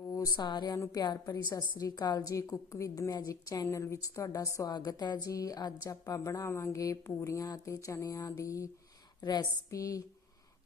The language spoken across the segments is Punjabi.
ਉਹ ਸਾਰਿਆਂ ਨੂੰ ਪਿਆਰ ਭਰੀ ਸਤਿ ਸ੍ਰੀ ਅਕਾਲ ਜੀ। ਕੁੱਕ ਵਿਦ ਮੈਜਿਕ ਚੈਨਲ ਵਿੱਚ ਤੁਹਾਡਾ ਸਵਾਗਤ ਹੈ ਜੀ। ਅੱਜ ਆਪਾਂ ਬਣਾਵਾਂਗੇ ਪੂਰੀਆਂ ਅਤੇ ਚਨਿਆਂ ਦੀ ਰੈਸਪੀ।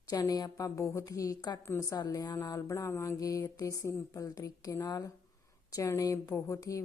ਚਨੇ ਆਪਾਂ ਬਹੁਤ ਹੀ ਘੱਟ ਮਸਾਲਿਆਂ ਨਾਲ ਬਣਾਵਾਂਗੇ ਅਤੇ ਸਿੰਪਲ ਤਰੀਕੇ ਨਾਲ। ਚਨੇ ਬਹੁਤ ਹੀ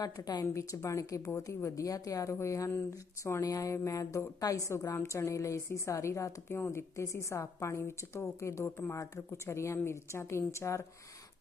ਘੱਟ ਟਾਈਮ ਵਿੱਚ ਬਣ ਕੇ ਬਹੁਤ ਹੀ ਵਧੀਆ ਤਿਆਰ ਹੋਏ ਹਨ। ਸੋਹਣਿਆ ਮੈਂ 250 ਗ੍ਰਾਮ ਚਨੇ ਲਏ ਸੀ। ਸਾਰੀ ਰਾਤ ਭਿਉਂ ਦਿੱਤੇ ਸੀ। ਸਾਫ਼ ਪਾਣੀ ਵਿੱਚ ਧੋ ਕੇ ਦੋ ਟਮਾਟਰ, ਕੁਛ ਹਰੀਆਂ ਮਿਰਚਾਂ, ਤਿੰਨ ਚਾਰ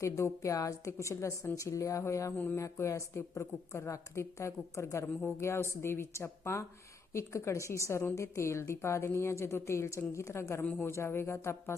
ਤੇ ਦੋ ਪਿਆਜ਼ ਤੇ ਕੁਝ ਲਸਣ ਛਿੱਲਿਆ ਹੋਇਆ। ਹੁਣ ਮੈਂ ਗੈਸ ਦੇ ਉੱਪਰ ਕੁੱਕਰ ਰੱਖ ਦਿੱਤਾ ਕੁੱਕਰ ਗਰਮ ਹੋ ਗਿਆ। ਉਸ ਦੇ ਵਿੱਚ ਆਪਾਂ ਇੱਕ ਕੜਛੀ ਸਰੋਂ ਦੇ ਤੇਲ ਦੀ ਪਾ ਦੇਣੀ ਆ ਜਦੋਂ ਤੇਲ ਚੰਗੀ ਤਰ੍ਹਾਂ ਗਰਮ ਹੋ ਜਾਵੇਗਾ ਤਾਂ ਆਪਾਂ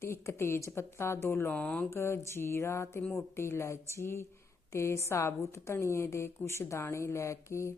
ਤੇ ਇੱਕ ਤੇਜ ਪੱਤਾ, ਦੋ ਲੌਂਗ, ਜੀਰਾ ਤੇ ਮੋਟੀ ਇਲਾਇਚੀ ਤੇ ਸਾਬੂਤ ਧਨੀਏ ਦੇ ਕੁਝ ਦਾਣੇ ਲੈ ਕੇ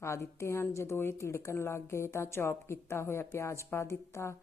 ਪਾ ਦਿੱਤੇ ਹਨ। ਜਦੋਂ ਇਹ ਤਿੜਕਣ ਲੱਗ ਗਏ ਤਾਂ ਚੌਪ ਕੀਤਾ ਹੋਇਆ ਪਿਆਜ਼ ਪਾ ਦਿੱਤਾ।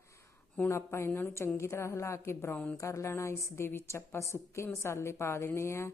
ਹੁਣ ਆਪਾਂ ਇਹਨਾਂ ਨੂੰ ਚੰਗੀ ਤਰ੍ਹਾਂ ਹਿਲਾ ਕੇ ਬਰਾਊਨ ਕਰ ਲੈਣਾ। ਇਸ ਦੇ ਵਿੱਚ ਆਪਾਂ ਸੁੱਕੇ ਮਸਾਲੇ ਪਾ ਦੇਣੇ ਆ।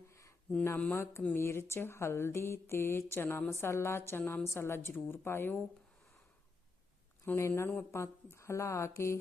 ਨਮਕ, ਮਿਰਚ, ਹਲਦੀ ਤੇ ਚਨਾ ਮਸਾਲਾ। ਚਨਾ ਮਸਾਲਾ ਜ਼ਰੂਰ ਪਾਇਓ। ਹੁਣ ਇਹਨਾਂ ਨੂੰ ਆਪਾਂ ਹਿਲਾ ਕੇ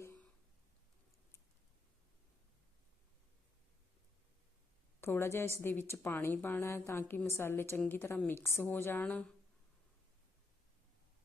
ਥੋੜਾ ਜਿਹਾ ਇਸ ਦੇ ਵਿੱਚ ਪਾਣੀ ਪਾਣਾ ਹੈ ਤਾਂ ਕਿ ਮਸਾਲੇ ਚੰਗੀ ਤਰ੍ਹਾਂ ਮਿਕਸ ਹੋ ਜਾਣ।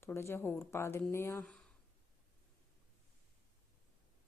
ਥੋੜਾ ਜਿਹਾ ਹੋਰ ਪਾ ਦਿੰਨੇ ਆ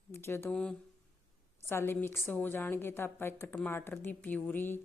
ਜਦੋਂ ਮਸਾਲੇ ਮਿਕਸ ਹੋ ਜਾਣਗੇ ਤਾਂ ਆਪਾਂ ਇੱਕ ਟਮਾਟਰ ਦੀ ਪਿਊਰੀ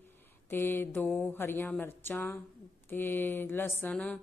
ਤੇ ਦੋ ਹਰੀਆਂ ਮਿਰਚਾਂ ਤੇ ਲਸਣ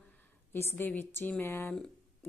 ਇਸ ਦੇ ਵਿੱਚ ਹੀ ਮੈਂ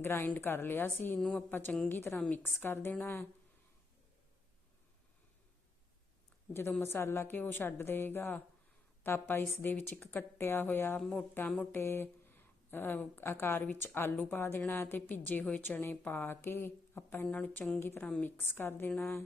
ਗ੍ਰਾਈਂਡ ਕਰ ਲਿਆ ਸੀ। ਇਹਨੂੰ ਆਪਾਂ ਚੰਗੀ ਤਰ੍ਹਾਂ ਮਿਕਸ ਕਰ ਦੇਣਾ ਹੈ। ਜਦੋਂ ਮਸਾਲਾ ਘਿਓ ਛੱਡ ਦੇਗਾ ਤਾਂ ਆਪਾਂ ਇਸ ਦੇ ਵਿੱਚ ਇੱਕ ਕੱਟਿਆ ਹੋਇਆ ਮੋਟਾ ਮੋਟੇ ਆਕਾਰ ਵਿੱਚ ਆਲੂ ਪਾ ਦੇਣਾ ਤੇ ਭਿੱਜੇ ਹੋਏ ਚਨੇ ਪਾ ਕੇ ਆਪਾਂ ਇਹਨਾਂ ਨੂੰ ਚੰਗੀ ਤਰ੍ਹਾਂ ਮਿਕਸ ਕਰ ਦੇਣਾ। ਹੈ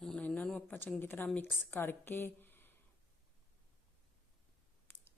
ਹੁਣ ਇਹਨਾਂ ਨੂੰ ਆਪਾਂ ਚੰਗੀ ਤਰ੍ਹਾਂ ਮਿਕਸ ਕਰਕੇ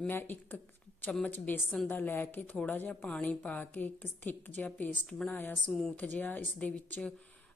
ਮੈਂ ਇੱਕ ਚਮਚ ਬੇਸਨ ਦਾ ਲੈ ਕੇ ਥੋੜਾ ਜਿਹਾ ਪਾਣੀ ਪਾ ਕੇ ਇੱਕ ਥਿੱਕ ਜਿਹਾ ਪੇਸਟ ਬਣਾਇਆ, ਸਮੂਥ ਜਿਹਾ, ਇਸ ਦੇ ਵਿੱਚ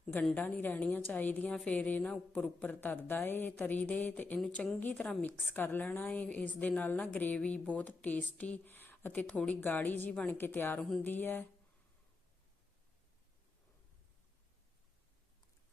ਗੰਡਾ ਨਹੀਂ ਰਹਿਣੀਆਂ ਚਾਹੀਦੀਆਂ, ਫਿਰ ਇਹ ਨਾ ਉੱਪਰ ਉੱਪਰ ਤਰਦਾ ਏ ਤਰੀ ਦੇ, ਤੇ ਇਹਨੂੰ ਚੰਗੀ ਤਰ੍ਹਾਂ ਮਿਕਸ ਕਰ ਲੈਣਾ ਏ। ਇਸ ਦੇ ਨਾਲ ਨਾ ਗ੍ਰੇਵੀ ਬਹੁਤ ਟੇਸਟੀ ਅਤੇ ਥੋੜੀ ਗਾੜੀ ਜੀ ਬਣ ਕੇ ਤਿਆਰ ਹੁੰਦੀ ਹੈ।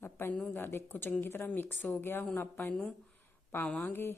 ਆਪਾਂ ਇਹਨੂੰ ਦਾ ਦੇਖੋ ਚੰਗੀ ਤਰ੍ਹਾਂ ਮਿਕਸ ਹੋ ਗਿਆ, ਹੁਣ ਆਪਾਂ ਇਹਨੂੰ ਪਾਵਾਂਗੇ।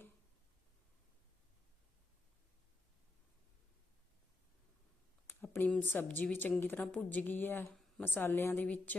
ਆਪਣੀ ਸਬਜ਼ੀ ਵੀ ਚੰਗੀ ਤਰ੍ਹਾਂ ਭੁੱਜ ਗਈ ਹੈ ਮਸਾਲਿਆਂ ਦੇ ਵਿੱਚ।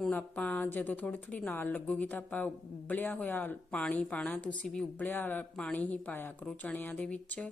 ਹੁਣ ਆਪਾਂ ਜਦੋਂ ਥੋੜੀ ਥੋੜੀ ਨਾਲ ਲੱਗੂਗੀ ਤਾਂ ਆਪਾਂ ਉਬਲਿਆ ਹੋਇਆ ਪਾਣੀ ਪਾਣਾ, ਤੁਸੀਂ ਵੀ ਉਬਲਿਆ ਪਾਣੀ ਹੀ ਪਾਇਆ ਕਰੋ। ਚਣਿਆਂ ਦੇ ਵਿੱਚ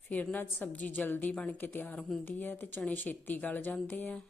ਫਿਰ ਨਾ ਸਬਜ਼ੀ ਜਲਦੀ ਬਣ ਕੇ ਤਿਆਰ ਹੁੰਦੀ ਹੈ ਤੇ ਚਣੇ ਛੇਤੀ ਗਲ ਜਾਂਦੇ ਆ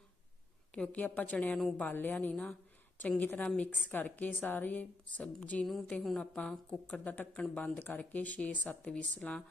ਕਿਉਂਕਿ ਆਪਾਂ ਚਣਿਆਂ ਨੂੰ ਉਬਾਲਿਆ ਨਹੀਂ ਨਾ। ਚੰਗੀ ਤਰ੍ਹਾਂ ਮਿਕਸ ਕਰਕੇ ਸਾਰੇ ਸਬਜ਼ੀ ਨੂੰ ਤੇ ਹੁਣ ਆਪਾਂ ਕੁੱਕਰ ਦਾ ਢੱਕਣ ਬੰਦ ਕਰਕੇ 6-7 ਵਿਸਲਾਂ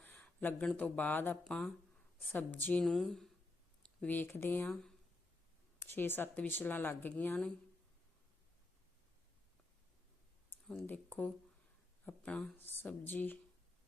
ਲੱਗਣ ਤੋਂ ਬਾਅਦ ਆਪਾਂ ਸਬਜ਼ੀ ਨੂੰ ਵੇਖਦੇ ਆਂ 6-7 ਵਿਸਲਾਂ ਲੱਗ ਗਈਆਂ ਨੇ। ਹੁਣ ਦੇਖੋ, ਆਪਾਂ ਸਬਜੀ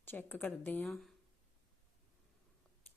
ਚੈੱਕ ਕਰਦੇ ਆਂ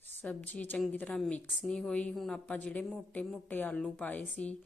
ਸਬਜੀ ਚੰਗੀ ਤਰ੍ਹਾਂ ਮਿਕਸ ਨਹੀਂ ਹੋਈ। ਹੁਣ ਆਪਾਂ ਜਿਹੜੇ ਮੋਟੇ ਮੋਟੇ ਆਲੂ ਪਾਏ ਸੀ,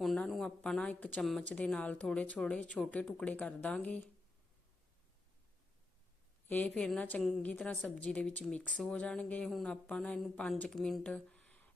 ਉਹਨਾਂ ਨੂੰ ਆਪਾਂ ਨਾ ਇੱਕ ਚਮਚ ਦੇ ਨਾਲ ਥੋੜੇ ਥੋੜੇ ਛੋਟੇ ਟੁਕੜੇ ਕਰ ਦਾਂਗੇ। ਇਹ ਫਿਰ ਨਾ ਚੰਗੀ ਤਰ੍ਹਾਂ ਸਬਜੀ ਦੇ ਵਿੱਚ ਮਿਕਸ ਹੋ ਜਾਣਗੇ। ਹੁਣ ਆਪਾਂ ਨਾ ਇਹਨੂੰ 5 ਮਿੰਟ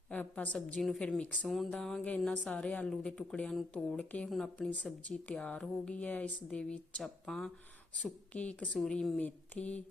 ਆਪਾਂ ਸਬਜ਼ੀ ਨੂੰ ਫਿਰ ਮਿਕਸ ਹੋਣ ਦਾਵਾਂਗੇ। ਇਹਨਾਂ ਸਾਰੇ ਆਲੂ ਦੇ ਟੁਕੜਿਆਂ ਨੂੰ ਤੋੜ ਕੇ ਹੁਣ ਆਪਣੀ ਸਬਜ਼ੀ ਤਿਆਰ ਹੋ ਗਈ ਹੈ। ਇਸ ਦੇ ਵਿੱਚ ਆਪਾਂ ਸੁੱਕੀ, ਕਸੂਰੀ ਮੇਥੀ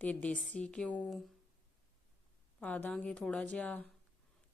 ਤੇ ਦੇਸੀ ਘਿਓ ਪਾ ਦਾਂਗੇ ਥੋੜਾ ਜਿਹਾ।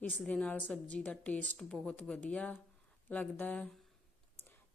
ਇਸ ਦੇ ਨਾਲ ਸਬਜ਼ੀ ਦਾ ਟੇਸਟ ਬਹੁਤ ਵਧੀਆ ਲੱਗਦਾ ਹੈ।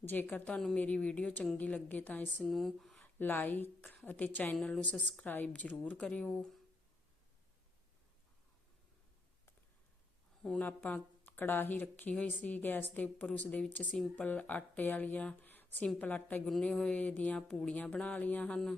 ਜੇਕਰ ਤੁਹਾਨੂੰ ਮੇਰੀ ਵੀਡੀਓ ਚੰਗੀ ਲੱਗੇ ਤਾਂ ਇਸ ਨੂੰ ਲਾਈਕ ਅਤੇ ਚੈਨਲ ਨੂੰ ਸਬਸਕ੍ਰਾਈਬ ਜ਼ਰੂਰ ਕਰਿਓ। ਹੁਣ ਆਪਾਂ ਕੜਾਹੀ ਰੱਖੀ ਹੋਈ ਸੀ, ਗੈਸ ਦੇ ਉੱਪਰ ਉਸ ਦੇ ਵਿੱਚ ਸਿੰਪਲ ਆਟੇ ਵਾਲੀਆਂ, ਸਿੰਪਲ ਆਟੇ ਗੁੰਨੇ ਹੋਏ ਦੀਆਂ ਪੂੜੀਆਂ ਬਣਾ ਲਈਆਂ ਹਨ।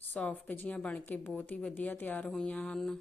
ਸੌਫਟ ਜੀਆਂ ਬਣ ਕੇ ਬਹੁਤ ਹੀ ਵਧੀਆ ਤਿਆਰ ਹੋਈਆਂ ਹਨ।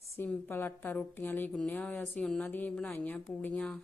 ਸਿੰਪਲ ਆਟਾ ਰੋਟੀਆਂ ਲਈ ਗੁੰਨਿਆ ਹੋਇਆ ਸੀ, ਉਹਨਾਂ ਦੀਆਂ ਬਣਾਈਆਂ ਪੂੜੀਆਂ।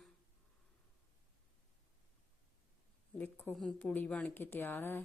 ਦੇਖੋ ਹੁਣ ਪੂੜੀ ਬਣ ਕੇ ਤਿਆਰ ਹੈ।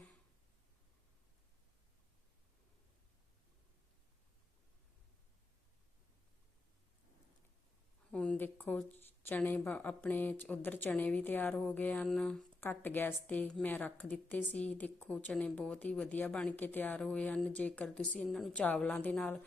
ਹੁਣ ਦੇਖੋ ਚਣੇ ਆਪਣੇ ਉਧਰ ਚਣੇ ਵੀ ਤਿਆਰ ਹੋ ਗਏ ਹਨ। ਘੱਟ ਗੈਸ ਤੇ ਮੈਂ ਰੱਖ ਦਿੱਤੇ ਸੀ। ਦੇਖੋ ਚਣੇ ਬਹੁਤ ਹੀ ਵਧੀਆ ਬਣ ਕੇ ਤਿਆਰ ਹੋਏ ਹਨ। ਜੇਕਰ ਤੁਸੀਂ ਇਹਨਾਂ ਨੂੰ ਚਾਵਲਾਂ ਦੇ ਨਾਲ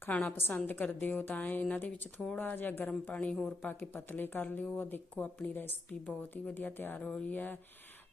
ਖਾਣਾ ਪਸੰਦ ਕਰਦੇ ਹੋ ਤਾਂ ਇਹਨਾਂ ਦੇ ਵਿੱਚ ਥੋੜਾ ਜਿਹਾ ਗਰਮ ਪਾਣੀ ਹੋਰ ਪਾ ਕੇ ਪਤਲੇ ਕਰ ਲਿਓ। ਆ ਦੇਖੋ ਆਪਣੀ ਰੈਸਪੀ ਬਹੁਤ ਹੀ ਵਧੀਆ ਤਿਆਰ ਹੋਈ ਹੈ।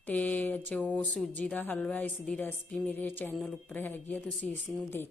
ਤੇ ਜੋ ਸੂਜੀ ਦਾ ਹਲਵਾ, ਇਸ ਦੀ ਰੈਸਪੀ ਮੇਰੇ ਚੈਨਲ ਉੱਪਰ ਹੈਗੀ ਹੈ, ਤੁਸੀਂ ਇਸ ਨੂੰ ਦੇਖ